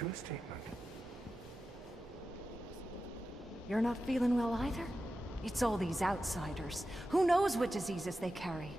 true statement. You're not feeling well either? It's all these outsiders. Who knows what diseases they carry?